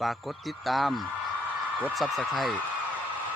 ฝากกดติดตาม กดซับสไครต์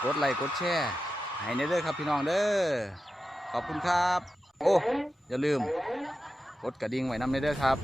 กดไลค์กดแชร์ให้ในเด้อครับพี่น้องเด้อขอบคุณครับ โอ้อย่าลืม กดกระดิ่งไว้นำในเด้อครับ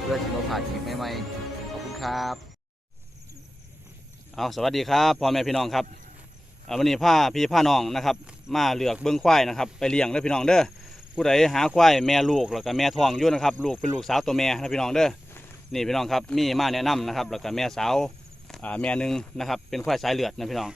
เพื่อที่เราผ่านคลิปใหม่ๆขอบคุณครับ เอาสวัสดีครับพ่อแม่พี่น้องครับเอ่อวันนี้ผ้าพี่ผ้าน้องนะครับ มาเลือกเบิ้องควายนะครับ ไปเลี้ยงเด้อพี่น้องเด้อผู้ใดหาควายแม่ลูกแล้วก็แม่ทองอยู่นะครับ ลูกเป็นลูกสาวตัวแม่นะพี่น้องเด้อ นี่พี่น้องครับมีมาแนะนำนะครับแล้วก็แม่สาวอ่าแม่หนึ่งนะครับเป็นควายสายเลือดนะพี่น้อง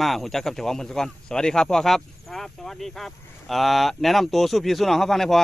มาหูจักกับเจ้าของเพิ่นซะก่อนสวัสดีครับพ่อครับครับ สวัสดีครับอ่าแนะนำตัวสู้พี่สู้น้องเขาฟังได้พอ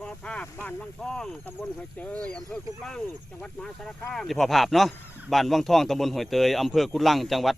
พ่อภาพบ้านวังทองตำบลห้วยเจยอำเภอกุบลังจังหวัดมหาสารคามที่พอภาพเนาะบ้านวังทองตำบลห้วยเตยอำเภอกุดลังจังหวัด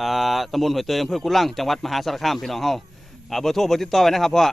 อ่าตำบลห้วยเตยอำเภอกุดลังจังหวัดมหาสารคามพี่น้องเฮาอ่าเบอร์โทรเบอร์ติดต่อไว้นะครับพ่อ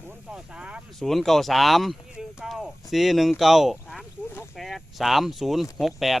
ศูนย์เก้าสามศูนย์เก้าสามสี่หนึ่งเก้าสี่หนึ่งเก้าสามศูนย์หก แปดสามศูนย์หกแปด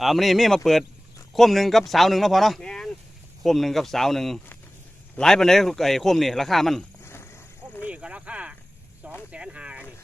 อ่ามันนี่มีมาเปิดโคมหนึ่งกับสาวหนึ่งเนาะพอเนาะแมนโคมหนึ่งกับสาวหนึ่งหลายปันไดไอ้โคมนี่ราคามันคมนี่ก็ราคาสองแสนห้านี่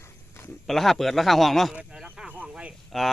เป็นราคาเปิดราคาห้องเนาะเปิดในราคาห้องไว้อ่า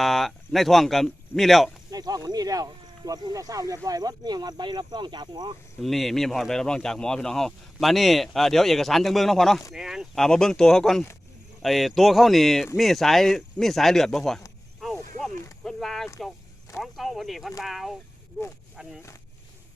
ในท้องก็มีแล้ว ในท้องมันมีแล้วตรวจอุลตราซาวด์เรียบร้อยวัดมีมาใบรับรองจากหมอนี่มีพอดใบรับรองจากหมอพี่น้องเฮามานี่อ่าเดี๋ยวเอกสารจังเบิ้งเนาะพอเนาะแมนอ่ามาเบิ้งตัวเขาก่อน ไอ้ตัวเขานี่มีสายมีสายเลือดบ่พอเอ้าคว่ำเพิ่นว่าเจกของเก่าพอดีเพิ่นว่าเอาลูกอัน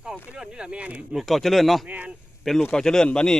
เก่าเจริญนี่แหละแม่นี่ลูกเก่าเจริญเนาะแมนเป็นลูกเก่าเจริญบัดนี้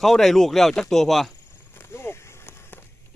เขาได้ลูกแล้วจักตัวพอลูก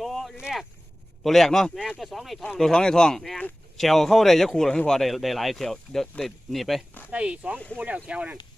ตัวแรกตัวแรกเนาะแม่ตัวสองในท้องตัวท้องในท้องแมนแชวเขาได้จักคู่หรือพอได้ได้หลายแชวเดี๋ยวได้นี่ไปได้สองคู่แล้วแถวนั่นเดี๋ยว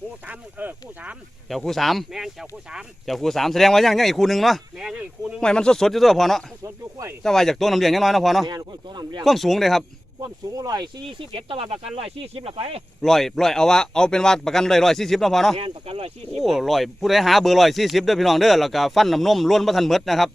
คู่สามเออคู่สามแชวคู่สามแม่นแถวคู่สามแชวคู่สามแสดงว่ายังยังอีกคู่หนึงเนาะแม่นยังอีกคู่หนึงไม่มันสดๆอยู่ตัวพอเนาะคู่สดอยู่ข้วยแต่ว่าจากตัวน้ำเลี้ยงยังน้อยเนาะพอเนาะแม่นคู่ตัวน้ำเลี้ยงความสูงเลยครับความสูงร้อยสี่สิบเอ็ดตลอดประกันร้อยสี่สิบละไปร้อยร้อยเอาว่าเอาเป็นว่าประกันเลยร้อยสี่สิบเนาะพอเนาะแม่นประกันร้อยสี่สิบโอ้ร้อยผู้ใดหาเบอร์ร้อยสี่สิบเด้อพี่น้องเด้อแล้วก็ฟันน้ำนมล้วนมาทันเมดนะครับ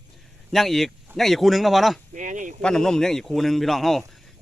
ยังอีกยังอีกคู่หนึงเนาะพอเนาะแม่นยังอีกคู่ฟันน้ำนมยังอีกคู่หนึงพี่น้องเฮา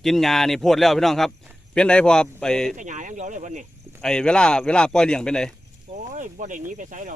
กินยานี่โพดแล้วพี่น้องครับเป็นไดพอไปจะหยาอย่างเดียวเลยวันนี้ ไอเวลาเวลาปล่อยเลี้ยงเป็นไดโอ้ยบ่ได้หนีไปไสเรา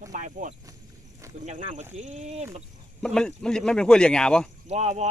สบายโพดถึงอย่างน้ำมากินบ่มันมันมันมันเป็นกล้วยเลี้ยงยาปะบ่บ่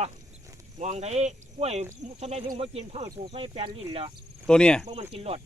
มองได้กล้วยทำไมถึงบ่กินเพิ่งปลูกไฟแปลนลิ้นแล้วตัวเนี้ยบ่มันกินรส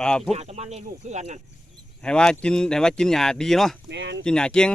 อ่ากิพูนดหาแต่มันเลยลูกคือกันนั่นให้ว่ากินให้ว่ากินยาดีเนาะแม่นกินยาเก่ง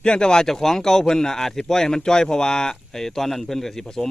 เพียงแต่ว่าเจ้าของเก่าเพิ่นน่ะอาจสิปล่อยให้มันจ้อยเพราะว่าไอ้ตอนนั้นเพิ่นก็สิผสม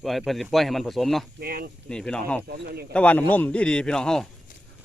เพิ่นสิปล่อยให้มันผสมเนาะ แม่นนี่พี่น้องเฮาสมแล้วนี่ก็แต่ว่าน้ำนมดีดีๆพี่น้องเฮา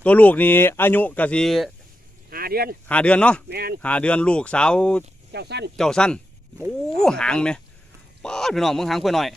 ตัวลูกนี่อายุก็สิห้าเดือนห้าเดือนเนาะแม่นห้าเดือนลูกสาวเจ้าสั้นเจ้าสั้นโอ้หางแม่ป้าดพี่น้องมึงหางค่อยหน่อย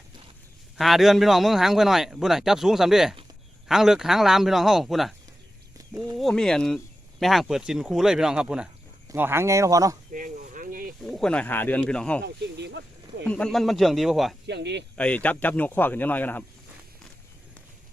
ห้าเดือนพี่น้องมึงหางค่อยหน่อยพุ่นน่ะจับสูงสำเด้หางเลือกหางลามพี่น้องเฮาพุ่นน่ะโอ้มีอันแม่หางเปิดสินคูเลยพี่น้องครับพุ่นน่ะเงาหางไงเนาะพอเนาะแม่งเอาหางไงโอ้ค่อยหน่อยหาเดือนพี่น้องเฮา เราเชียงดีหมด มันมันมันเชื่องดีป่ะพ่อเชียงดีไอ้จับจับยกข้อขึ้นจังหน่อยกันนะครับ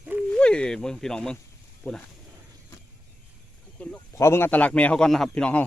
โอ้ยมึงพี่น้องมึงคุณลูกขอเบิ่งอัตลักษณ์แม่เขาก่อนนะครับ พี่น้องเฮา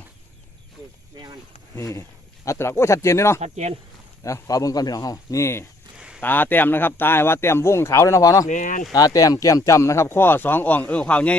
แม่มันนี่อัตลักษณ์โอ้ชัดเจนเลยเนาะชัดเจนเดี๋ยวขอเบิ่งก่อนพี่น้องเฮานี่ตาแต้มนะครับ ตาให้ว่าแต้มวงขาวเลยเนาะพ่อเนาะแม่นตาแต้มแก้มจำนะครับ ข้อสองอ่องเออขาวใหญ่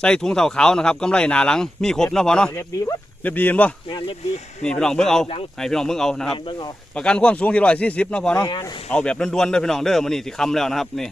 ใส่ถุงเท้าขาวนะครับกำไรหนาหลังมีครบเนาะพ่อเนาะเล็บดีหมด เรียบดีเห็นบ่แม่นเล็บดีนี่พี่น้องเบิ่งเอาหลังให้พี่น้องเบิ่งเอานะครับ แม่เบิ่งเอาประกันความสูงที่ร้อยสี่สิบเนาะพ่อเนาะ แม่นเอาแบบด่วนๆเด้อพี่น้องเด้อมันนี่สิคำแล้วนะครับนี่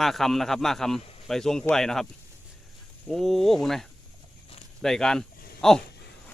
มาคำนะครับ มาคำไปทรงกล้วยนะครับ โอ้พวกนี้ได้การ เอ้า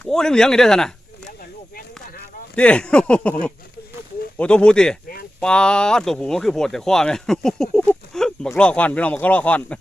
โอ้เลี้ยงเลี้ยงอีกได้อท่านน่ะเลี้ยงกับลูกแม่นก็หาดอกที่เพิ่นลูกผู้โอ้ตัวผู้ตีแม่นปลาดตัวผู้มันคือโพดแต่ข้อไหม บักล่อควันพี่น้องบักล่อควันเพิ่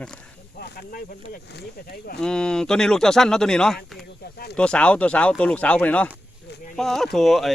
นพอกันไหมเพิ่นบ่อยากหนีไปไสก็อืมตัวนี้ลูกเจ้าสั้นเนาะตัวนี้เนาะการตีลูกจะสั้น ตัวสาวตัวสาวตัวลูกสาวคนนี้เนาะลูกแม่ปลานี่ดโถไอ้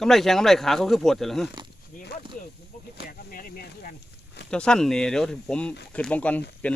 กำไรแข้งกำไรขาเขาคือโพดแต่ละดีหมดคือบ่คิดแก่กับแม่ได้แม่คือกันเจ้าสั้นนี่เดี๋ยวผมขึ้นบังกรเป็น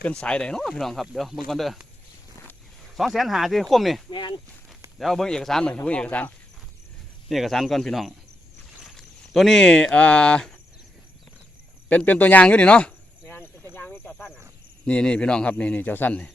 เป็นสายไหนเนาะพี่น้องครับเดี๋ยวบังกรเด้อสองแสนหาที่คมนี่แม่นเดี๋ยวเบิ่งเอกสารหน่อยเบิ่งเอกสารนี่เอกสารก่อนพี่น้อง ตัวนี้อ่าเป็นเป็นตัวอยางอยู่นี่เนาะแม่นเป็นตะยางนี่เจ้าสั้นน่ะนี่นี่พี่น้องครับนี่นี่เจ้าสั้นนี่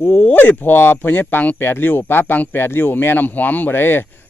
โอ้ยพอพญปังแปดริ้วป้าปังแปดริ้วแม่น้ำหอมบ่ได้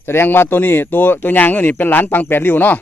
แสดงว่าตัวนี้ตัวตัวยางนี่เป็นหลานปังแปดริ้วเนาะ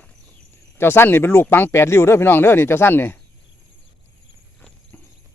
เจ้าสั้นนี่เป็นลูกปังแปดริ้วเด้อพี่น้องเด้อนี่เจ้าสั้นนี่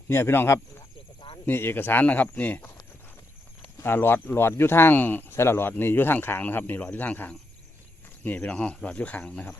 เนี่ยพี่น้องครับ นี่เอกสารนะครับนี่หลอดหลอดยู่ทางใส่ละหลอดนี่ยู่ทางขางนะครับนี่หลอดยู่ทางขางนี่พี่น้องฮาหลอดยู่ขางนะครับ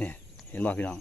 นี่เห็นบ่พี่น้อง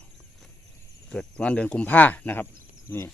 เกิดประมาณเดือนกุมภานะครับ นี่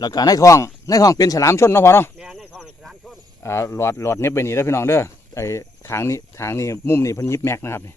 แล้วก็ในท้องในท้องเป็นฉลามชนเนาะพอเนาะแม่ในท้องในฉลามชนอ่าหลอดหลอดเน็บไปนี่เด้อพี่น้องเด้อไอ้ทางนี้ทางนี้มุมนี่เพิ่นยิบแม็กนะครับนี่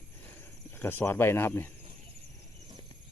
ก็สอดไว้นะครับนี่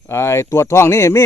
ไอ้ตรวจท้องนี่มี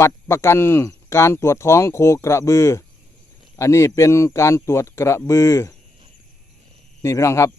บัตรประกันการตรวจท้องโคกระบือ อันนี้เป็นการตรวจกระบือ นี่พี่น้องครับ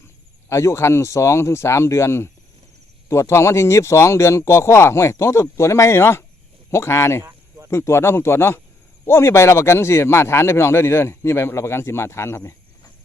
อายุคันสองถึงสามเดือน ตรวจท้องวันที่ยีิบสองเดือนกอข้อห้วยต้องตรวจตรวจได้ไหมนี่เนาะหกหานี่ตรวจเพิ่งตรวจเนาะเพิ่งตรวจเนาะ โอ้มีใบรับประกันสิมาตรฐานเด้อพี่น้องเด้อนี่เด้อนี่มีใบรับประกันสิมาตรฐานครับนี่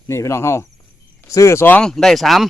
นี่พี่น้องเฮาซื้อสองได้สาม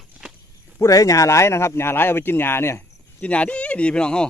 ผู้ใดหญ้าหลายนะครับหญ้าหลายเอาไปกินหญ้าเนี่ย กินหญ้าดีดีพี่น้องเฮา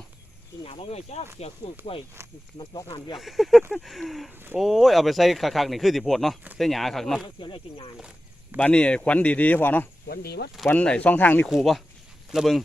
กินหยาบ่เงยจ้าเกี่ยวกล้วยกล้วยมันตกน้ำเบี้ยงโอ้ยเอาไปใส่คักๆนี่คือสิโพดเนาะใส่หญ้าคักเนาะเกี่ยวอะไรกินหยาเนี่ยบ้านนี้ขวัญดีๆพอเนาะสวนดีวัดขวัญไอ้สองทางมีครูปะระเบิง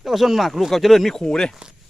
แต่ว่าส่วนมากลูกเขาเจริญมีครูเด้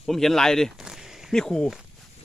ผมเห็นหลายเดิมีครู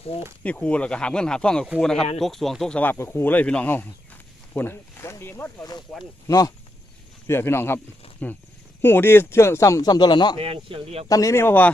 ครูมีครูแล้วก็หามเงินหาท่องกับครูนะครับแม่นตกสวงตกสวับกับครูเลยพี่น้องเฮาพูดน่ะสวนดีหมดบ่โดนควันเพี่พี่น้องครับอืมหูดีเชื่องซ้ำซ้ำตัวละเนาะแม่นเชียงเดียวตำนี้มีบ่พอ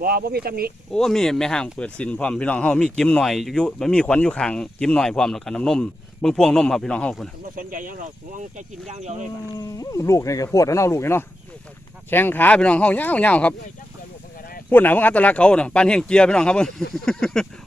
บ่บ่มีตำหนิโอ้มีแม่ห้างเปิดสินพร้อมพี่น้องเฮามีจิ้มหน่อยอยู่มันมีขวัญอยู่ข้างจิ้มหน่อยพร้อมแล้วก็น้ำนมเบิ่งพวงนมครับพี่น้องเฮาพุ่นน่ะผมบ่สนใจหยังหรอกหวงจะกินอย่างเดียวเลยบัดลูกนี่ก็โพดแล้วเนาะลูกนี่เนาะลูกก็คักแข้งขาพี่น้องเฮายาวๆครับเงยจับเกี่ยวลูกเพิ่นก็ได้พูดน่ะเพิ่งอัตลักษณ์เขาเนาะปานเฮงเจียพี่น้องครับเบิ่ง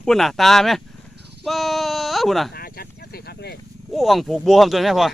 พูดน่ะตาไหมว้าพูดน่ะตาชัดจักให้คักเลยโอ้อ่องผูกบัวครับตัวนี้แม่พอ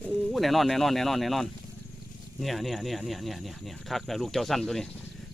โอ้แน่นอนแน่นอนแน่นอนแน่นอนเนี่ยเนี่ยเนี่ยเนี่ยเนี่ยเนี่ยเนี่ยคักแต่ลูกเจ้าสั้นตัวนี้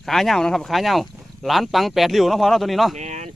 ขาเหี่ยวนะครับขาเหี่ยวหลานปังแปดริ้วเนาะพอเนาะตัวนี้เนาะแม่น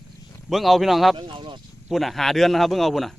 เบิ่งเอาพี่น้องครับเบิ่งเอารถพูดน่ะหาเดือนนะครับเบิ่งเอาพูดน่ะ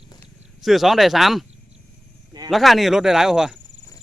ซื้อสองได้สามแม่นราคานี่ลดได้หลายบ่พอ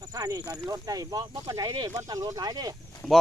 ราคานี่ก็ลดได้บ่บ่ปานใดเด้บ่ต้องลดหลายเด้บ่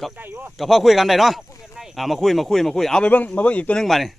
หลายเออลดก็ลดได้อยู่ก็พอคุยกันได้เนาะเอาคุยกันได้อ่ามาคุยมาคุยมาคุยเอาไปเบิ่งมาเบิ่งอีกตัวหนึงมานี่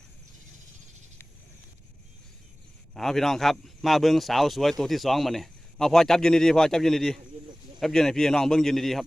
เอาพี่น้องครับ มาเบิ่งสาวสวยตัวที่สองมานี่เอาพอจับยืนดีๆพอจับยืนดีๆจับยืนให้พี่น้องเบิ่งยืนดีๆครับ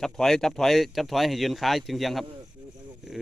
จับถอยจับถอยจับถอยให้ยืนขาเฉียงๆครับเอ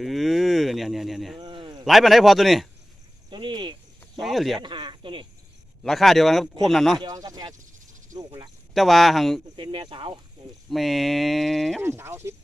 อเนี่ยเนี่ยเนี่ยเนี่ยเออหลายปานไหนพอตัวนี้ ตัวนี้ไม่เหลียกสองแสนห้าตัวนี้ราคาเดียวกันครับโคมนั่นเนาะเดียวกันกับแม่ลูกคนละแต่ว่าหังมันเป็นแม่สาวนี่ แหม่แม่สาวสิบ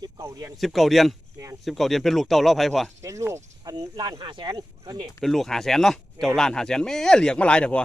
สิบเก่าเดือนสิบเก้าเดือนแม่นสิบเก้าเดือนเป็นลูกเต้าเล่าไผ่พอเป็นลูกพันล้านห้าแสนก็นี่เป็นลูกหาแสนเนาะเจ้าล้านหาแสนแหม่เหลียกมาหลายแต่พอ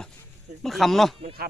มันคำเนาะมันค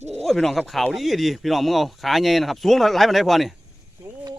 โอ้ยพี่น้องครับขาวดีดีพี่น้องมึงเอาขาใหญ่นะครับสูงหลายปานไหนพอนี่ำสูง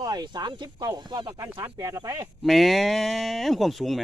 ร้อยสามสิบเก้าตัวประกันสามแปดละไปแหม่ความสูงไหม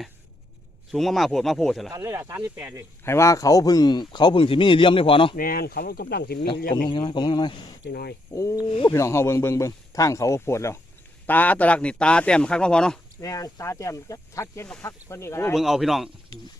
สูงมามาโพดมาโพดเถอะล่ะกันเลยละสามสิบแปดนี่ให้ว่าเขาเพึ่งเขาเพึ่งที่มีเลี่ยมได้พอเนาะแมนเขากำลังสิมีเอาเลี้กยลงมลงยังไงกลมลงยังไงน้อยโอ้พี่น้องเขาเบิ่งเบิ่งเบิ่งทางเขาโพดแล้ว ตาอัตลักษณ์นี่ตาแต้มคักมาพอเนาะๆแมนตาเต็มจะชัดเจนกว่าคักคนนี้ก็โอ้ได้เบิ่งเอาพี่น้อง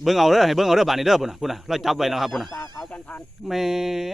เบิ่งเอาเด้อให้เบิ่งเอาเด้อบาดนี้เด้อพุ่นน่ะพุ่นน่ะเราจับไว้แล้วครับพุ่นน่ะตาขาวจันทันแม่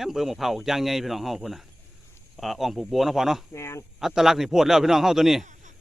มเบิ่งหมกเผาย่างใหญ่พี่น้องเฮาพุ่นน่ะอ่าอ่องผูกโบเนาะพอเนาะแมนอัตลักษณ์นี่โพดแล้วพี่น้องเฮาตัวนี้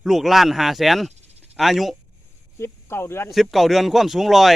ลูกล้านหาแสนอายุ สิบเก้าเดือนสิบเก้าเดือนความสูงร้อย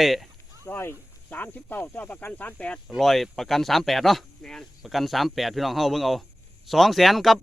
ร้อยสามสิบเก้าตัวประกันสามแปดร้อยประกันสามแปดเนาะแมนประกันสามแปดพี่น้องเฮาเบิ่งเอาสองแสนกับ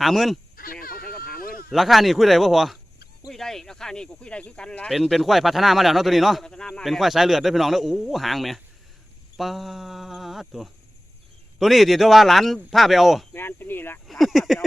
หาหมื่นแมนเขาใช้กับหาเงินราคานี่คุยได้บ่พอคุยได้ราคานี่ก็คุยได้คือกันละเป็นเป็นควายพัฒนามาแล้วเนาะตัวนี้เนาะพัฒมาเป็นควายสายเลือดเด้อพี่น้องเด้อโอ้หางแหม่ป้าดตัว ตัวนี้ที่ตัวว่าหลานพาไปเอา แมนเป็นนี่ละหลานพาไปเอา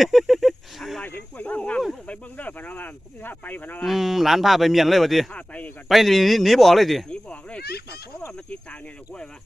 ทางลายเห็นกล้วยงามๆลูกไปเบิ้งเด้อพะนะว่าผมพาไปพะนะอืว่ามหลานพาไปเมียนเลยว่าติพาไปนี่ก็ไปหนีหนีหนีบ่ออกเลยติหนีบอกเลยติดตัดโทษมาติดตาเนี่ยเดี๋ยวกล้วยมา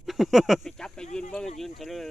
ไปจับไปยืนเบิ้งยืนเฉลย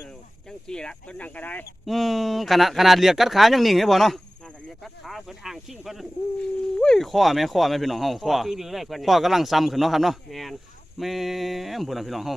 จังสี่ละเพิ่นนั่งก็ได้อืมขนาดขนาดเรียกกัดขายังนิ่งเลยบ่เนาะนั่นก็เรียกกัดขาเพิ่นอ่างชิงเพิ่นอุ้ยข้อแม่ข้อแม่พี่น้องเฮาข้อตื้อดื้อเลยเพิ่นข้อกำลังซ้ำขึ้นเนาะครับเนาะแมนแม่มพุ่นน่ะพี่น้องเฮา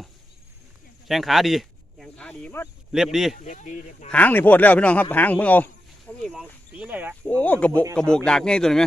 แข้งขาดีแข งขาดีหมดเรียบดี เรียบดีเรียบหนาหางนี่โพดแล้วพี่น้องครับหางเบิ่งเอาเขามีมองสีเลยละโอ้กระโบกกระโบกดากใหญ่ตัวนี้ไหม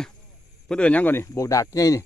เพิ่นเอิ้นหยังก่อนนี่โบกดากใหญ่นี่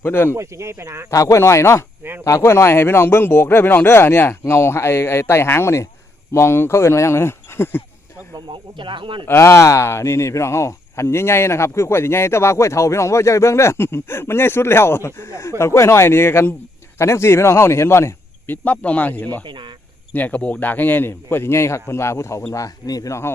เพิ่นเอิ้นกล้วยสิใหญ่ไปหนาถาข้อยน้อยเนาะแมนถาข้อยน้อยให้พี่น้องเบิ่งโบกเด้อพี่น้องเด้อเนี่ยเงาไอ้ไอ้ใต้หางมันนี่มองเขาเอิ้นว่าหยังเนอะเพิ่นบ่มองอุจจาระของมันอ่า นี่นี่พี่น้องเฮาหันใหญ่ๆนะครับ คือข้อยสิใหญ่แต่ว่าข้อยเฒ่าพี่น้องบ่จะไปเบิ่งเด้อ มันใหญ่สุดแล้วนี่คือแบบกล้วยแต่ข้อยน้อยนี่กันกันจังซี่พี่น้องเฮานี่เห็นบ่นี่ปิดปั๊บลงมาสิเห็นบ่ไปหนา เนี่ยกระโบกดากใหญ่ๆนี่ข้อยสิใหญ่คักเพิ่นว่าผู้เฒ่าเพิ่นว่านี่พี่น้องเฮา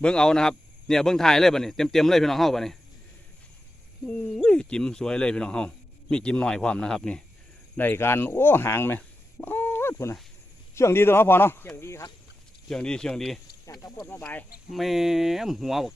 เบิ่งเอานะครับเนี่ยเบิ่งถ่ายเลยบัดนี้เต็มๆเลยพี่น้องเฮาบัดนี้อุ้ยจิ้มสวยเลยพี่น้องเฮามีจิ้มหน่อยพร้อมนะครับนี่ได้การโอ้หางแม่ป๊าดพุ่นน่ะเชื่องดีตัวเนาะพอเนาะเสียงดีครับเชื่องดีเชื่องดีจานตะกดมาบายแม่มหัวบัก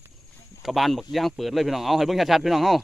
กระบาลบักย่างเปิดเลยพี่น้องเอาให้เบิ่งชัดๆพี่น้องเฮา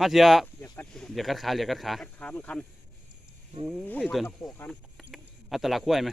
มาเทียเหยียบกัดเหลียกกัดขาเหลียกกัดขากัดขามันคโอ้ำยตัวตะโขกคอัตลักษณ์กล้วยไหม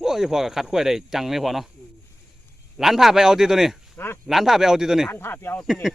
โอ้ยพอกับคัดกล้วยได้จังไม่พอเนาะำอืมหลานพาไปเอาตีตัวนี้ฮะ หลานพาไปเอาตีตัวนี้ ร้านผ้าไปเอาตัวนี้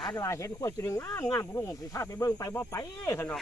ร้านว่าเห็นขวดตัวหนึงงามงามพุ่งไปผ้าไปเบิ่งไปบ่ไปสนอก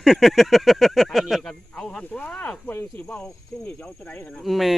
ไปนี่ก็เอาทันตัวขวดยังสี่บ่เอาที่นี่จะเอาตัวไหนสนอกแม่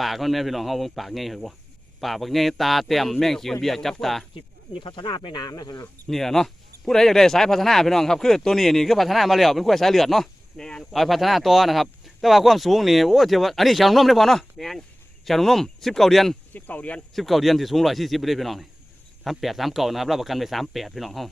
ปากมันแม่พี่น้องเขาเบิ่งปากใหญ่เหรอบ่ปากบักใหญ่ตาเต็มแม่งเขียนเบียร์จับตา นี่พัฒนาไปหนาไหมสนอกเนี่ยเนาะผู้ใดอยากได้สายพัฒนาพี่น้องครับคือตัวนี้นี่คือพัฒนามาแล้วเป็นกล้วยสายเลือดเนาะแนนเอาไปพัฒนาต่อนะครับ แต่ว่าความสูงนี่โอ้เทียบว่าอันนี้แขนนมได้พอเนาะแนนแขนนมสิบเก้าเดือนสิบเก้าเดือนสิบเก้าเดือนที่สูงร้อยสี่สิบไปเลยพี่น้องนี่สามแปดสามเก้านะครับรับประกันไปสามแปดพี่น้องเฮา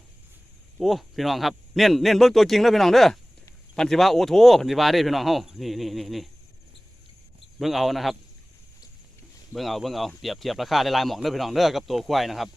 โอ้พี่น้องครับเน้นเน้นเบิ่งตัวจริงแล้วพี่น้องเด้อพันธิวาโอโทพันธิวาได้พี่น้องเฮานี่นี่นี่นี่เบิ่งเอานะครับ เบิ่งเอาเบิ่งเอาเปรียบเทียบราคาได้หลายหมองเด้อพี่น้องเด้อกับตัวควายนะครับ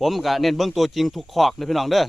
ผมก็เน้นเบิ่งตัวจริงทุกคอกเด้อพี่น้องเด้อ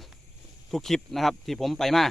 ทุกคลิปนะครับ ที่ผมไปมา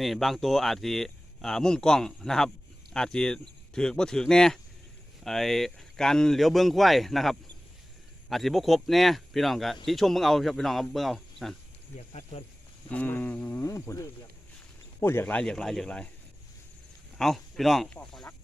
นี่บางตัวอาจจะอ่ามุมกล้องนะครับ อาจจะถือกบ่ถือกแน่ไอการเหลียวเบิ่งควายนะครับ อาจจะบ่ครบแน่พี่น้องก็ชี้ชมเบิ่งเอาครับพี่น้องเอาเบิ่งเอานั่นเหยียบกัดเพิ่นอืมพุ่นนี่เหยียบโอ้เหลียกหลายเหลียกหลายเหลียกหลายเอาพี่น้องพ่อขอรัก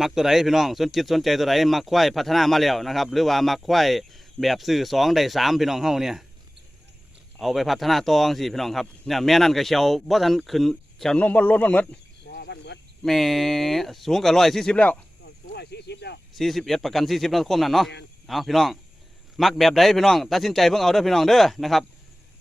มักตัวใดพี่น้องสนจิตสนใจตัวใดมักควายพัฒนามาแล้วนะครับ หรือว่ามักควายแบบซื้อสองได้สามพี่น้องเฮาเนี่ยเอาไปพัฒนาต่อจังซี่พี่น้องครับเนี่ยแม่นั่นก็เชียวบ่ทันขึ้นเชียวนมบ่ล้นมันหมด บ่วันเบิดแม่สูงกับร้อยสี่สิบแล้วสูงร้อยสี่สิบแล้วสี่สิบเอ็ดประกันสี่สิบนั่นคมนั่นเนาะแม่นเอาพี่น้อง มักแบบใดพี่น้อง ตัดสินใจเพิ่งเอาเด้อพี่น้องเด้อนะครับ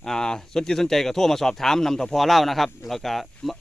อ่าสนใจสนใจก็โทรมาสอบถามนำต่อพอเล่านะครับแล้วก็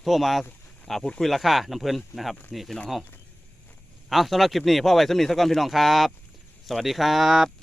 โทรมาอ่าพูดคุยราคานำเพลินนะครับนี่พี่น้องเฮาเอาสำหรับคลิปนี้พ่อไว้สำนีสักก่อนพี่น้องครับ สวัสดีครับ